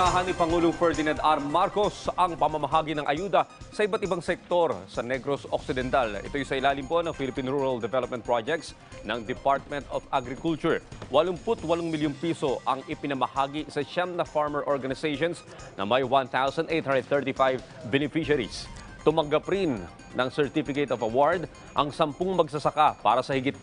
Inunahan ni Pangulong Ferdinand R. Marcos ang pamamahagi ng ayuda sa iba't ibang sektor sa Negros Occidental. Ito'y sa ilalim po ng Philippine Rural Development Projects ng Department of Agriculture. 88 milyong piso ang ipinamahagi sa siyam na farmer organizations na may 1,835 beneficiaries. Tumanggap rin ng Certificate of Award ang sampung magsasaka para sa higit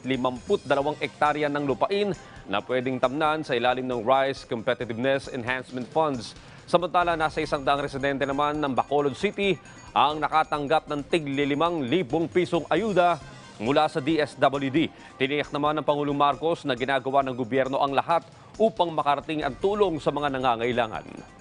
52 ektarya ng lupain na pwedeng tamnan sa ilalim ng Rice Competitiveness Enhancement Funds. Samantala, nasa isang daang residente naman ng Bacolod City ang nakatanggap ng tig 5,000 pisong ayuda mula sa DSWD. Tiniyak naman ng Pangulong Marcos na ginagawa ng gobyerno ang lahat upang makarating ang tulong sa mga nangangailangan.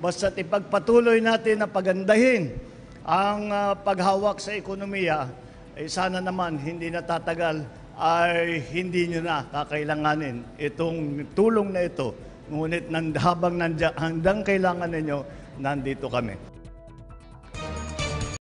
Basta't ipagpatuloy natin na pagandahin ang ah, paghawak sa ekonomiya, eh, sana naman hindi natatagal ay hindi nyo na kakailanganin itong tulong na ito. Ngunit habang nandya, hanggang kailangan ninyo, nandito kami.